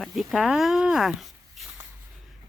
วัสดีค่ะ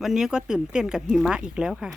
วันนี้ก็ตื่นเต้นกับหิมะอีกแล้วค่ะ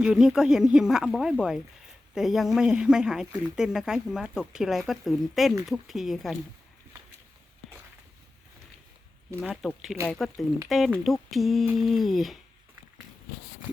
อยู่นี่ก็เห็นหิมะบ่อยๆ แต่ยังไม่ไม่หายตื่นเต้นนะคะ หิมะตกทีไรก็ตื่นเต้นทุกทีค่ะหิมะตกทีไรก็ตื่นเต้นทุกที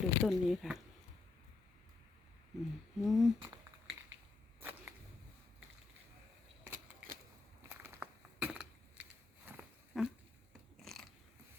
ดูต้นนี้ค่ะ อือ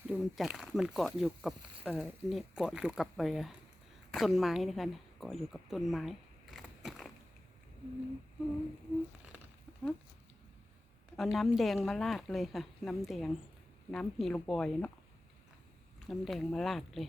ดูมันจับมันเกาะอยู่กับเอ่อนี่เกาะอยู่กับเอ่อต้นไม้นะคะเนี่ยเกาะอยู่กับต้นไม้เอาน้ำแดงมาลาดเลยค่ะ น้ำแดง น้ำฮีโรบอยเนาะน้ำแดงมาลาดเลย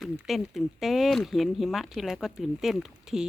ตื่นเต้น ตื่นเต้น เห็นหิมะทีไรก็ตื่นเต้นทุกที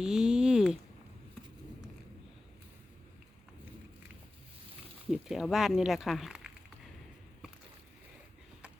อยู่แถวบ้านนี่แหละค่ะ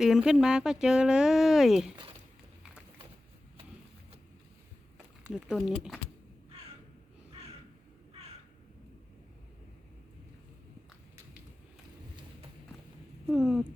ตื่นขึ้นมาก็เจอเลยดูต้นนี้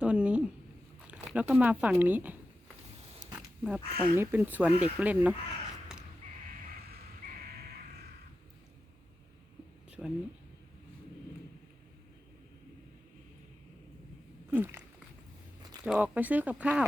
ต้นนี้ แล้วก็มาฝั่งนี้ มาฝั่งนี้เป็นสวนเด็กเล่นเนาะสวนนี้อืม จะออกไปซื้อกับข้าว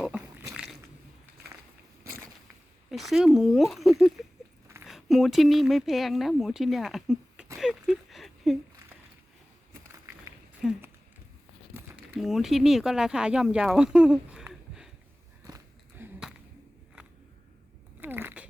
ไปซื้อหมู หมูที่นี่ไม่แพงนะ หมูที่เนี่ยหมูที่นี่ก็ราคาย่อมเยาโอเค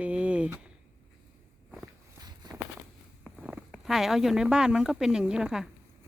ถ่ายเอาอยู่ในบ้านมันก็เป็นอย่างนี้แหละค่ะ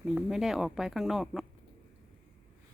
นี่ไม่ได้ออกไปข้างนอกเนาะ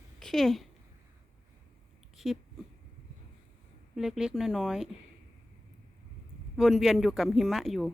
โอเคค ลิป เล็กๆ น้อยๆ วนเวียนอยู่กับหิมะอยู่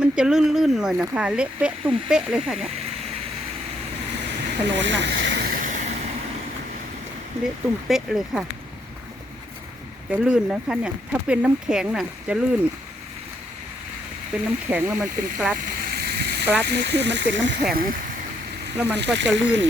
มันจะลื่นๆหน่อยนะคะ เละเปะตุ่มเปะเลยค่ะเนี่ย ถนนน่ะ เละตุ่มเปะเลยค่ะ จะลื่นนะคะเนี่ย ถ้าเป็นน้ำแข็งน่ะ จะลื่น เป็นน้ำแข็งแล้วมันเป็นกลัดกลัดนี่คือมันเป็นน้ำแข็งแล้วมันก็จะลื่น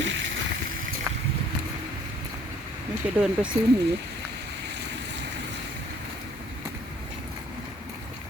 นี่จะเดินไปซื้อหมู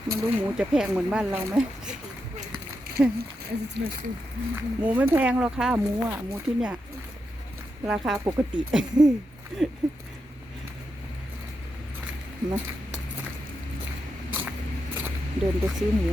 ไมันรู้หมูจะแพงเหมือนบ้านเราไหม หมูไม่แพงหรอกค่ะหมูอะหมูที่เนี่ย ราคาปกติมาเดินไปซื้อหมู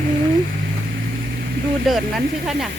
อืมดู เดินนั้นสิคะเนี่ย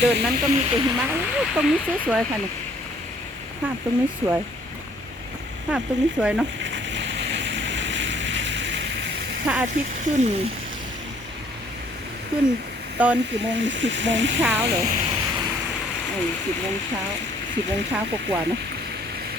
เดินนั้นก็มีแต่หิมะตรงนี้สวยๆค่ะเนี่ยภาพตรงนี้สวย ภาพตรงนี้สวยเนาะพระอาทิตย์ขึ้น ขึ้นตอนกี่โมงสิบโมงเช้าเหรอเออสิบโมงเช้าสิบโมงเช้ากว่าๆเนาะ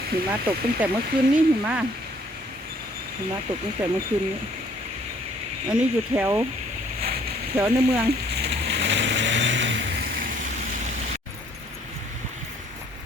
หิมะตกตั้งแต่เมื่อคืนนี้หิมะหิมะตกตั้งแต่เมื่อคืนนี้ อันนี้อยู่แถว แถวในเมือง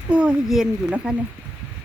โอ้ยเย็นอยู่นะคะเนี่ย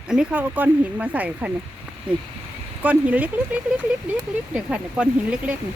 อันนี้เขาเอาก้อนหินมาใส่ค่ะเนี่ย นี่ก้อนหินเล็กๆๆๆๆๆๆเนี่ยค่ะเนี่ยก้อนหินเล็กๆนี่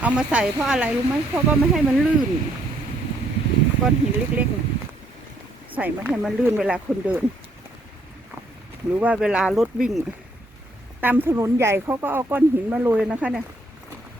เอามาใส่เพราะอะไรรู้ไหมเพราะว่าไม่ให้มันลื่น ก้อนหินเล็กๆนี่ใส่ไม่ให้มันลื่นเวลาคนเดิน หรือว่าเวลารถวิ่ง ตามถนนใหญ่เขาก็เอาก้อนหินมาโรยนะคะ เนี่ย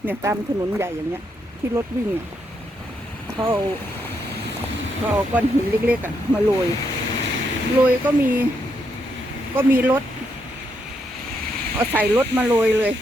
เนี่ยตามถนนใหญ่อย่างเงี้ย ที่รถวิ่งเนี่ยเขาเอาเขาเอาก้อนหินเล็กๆอะมาโรย โรยก็มี ก็มีรถ เอาใส่รถมาโรยเลย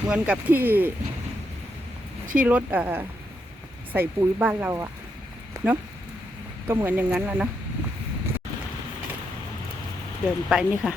เหมือนกับที่ที่รถเอ่อใส่ปุ๋ยบ้านเราอะเนาะก็เหมือนอย่างนั้นแล้วนะ เดินไปนี่ค่ะ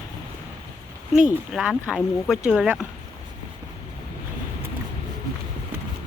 นี่ร้านขายหมูก็เจอแล้ว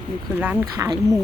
นี่คือร้านขายหมู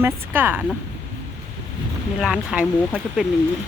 เมสกาเนอะ มีร้านขายหมูเขาจะเป็นอย่างนี้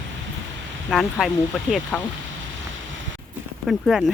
ร้านขายหมูประเทศเขา เพื่อนๆ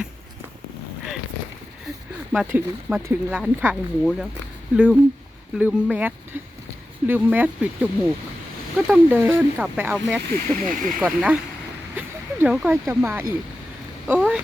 มาถึงมาถึงร้านขายหมูแล้ว ลืมลืมแมสลืมแมสปิดจมูก ก็ต้องเดินกลับไปเอาแมสปิดจมูกอีกก่อนนะ เดี๋ยวก็จะมาอีก โอ้ย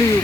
ลืม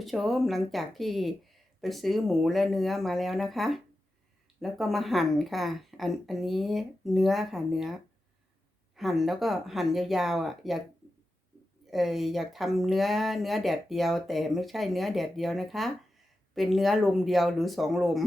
ผู้ชมหลังจากที่ไปซื้อหมูและเนื้อมาแล้วนะคะ แล้วก็มาหั่นค่ะ อันอันนี้เนื้อค่ะเนื้อ หั่นแล้วก็หั่นยาวๆอะอยากเอออยากทำเนื้อเนื้อแดดเดียว แต่ไม่ใช่เนื้อแดดเดียวนะคะ เป็นเนื้อลมเดียวหรือสองลม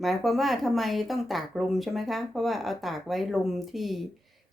หมายความว่าทำไมต้องตากลมใช่ไหมคะ เพราะว่าเอาตากไว้ลมที่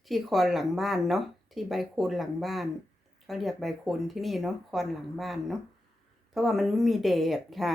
ที่คอนหลังบ้านเนาะที่ใบโคนหลังบ้าน เขาเรียกใบโคนที่นี่เนาะคอนหลังบ้านเนาะเพราะว่ามันไม่มีแดดค่ะ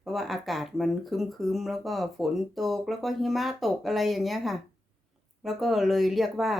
เพราะว่าอากาศมันคึมๆแล้วก็ฝนตกแล้วก็หิมะตกอะไรอย่างเงี้ยค่ะ แล้วก็เลยเรียกว่า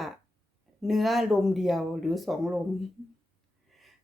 เนื้อลมเดียวหรือสองลม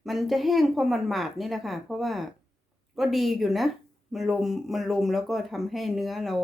มันจะแห้งเพราะมันหมาดนี่แหละค่ะ เพราะว่าก็ดีอยู่นะ มันลมมันลมแล้วก็ทำให้เนื้อเรา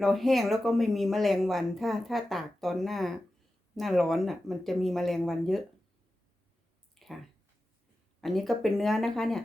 เราแห้งแล้วก็ไม่มีแมลงวันถ้าถ้าตากตอนหน้าหน้าร้อนอะ มันจะมีแมลงวันเยอะ ค่ะ อันนี้ก็เป็นเนื้อนะคะเนี่ย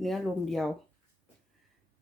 เนื้อลมเดียว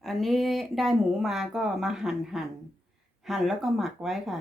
อันนี้ได้หมูมาก็มาหั่นหั่นหั่นแล้วก็หมักไว้ค่ะ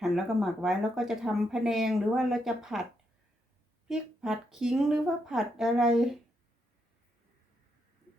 หั่นแล้วก็หมักไว้แล้วก็จะทำพะแนงหรือว่าเราจะผัดพริกผัดขิงหรือว่าผัดอะไร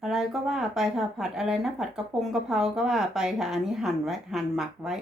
อะไรก็ว่าไปค่ะผัดอะไรนะผัดกระพงกระเพราก็ว่าไปค่ะ อันนี้หั่นไว้ หั่นหมักไว้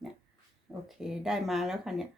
เนี่ย โอเคได้มาแล้วค่ะเนี่ย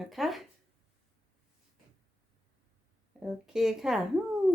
นะคะ โอเคค่ะ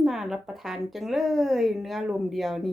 น่ารับประทานจังเลย เนื้อลมเดียวนี่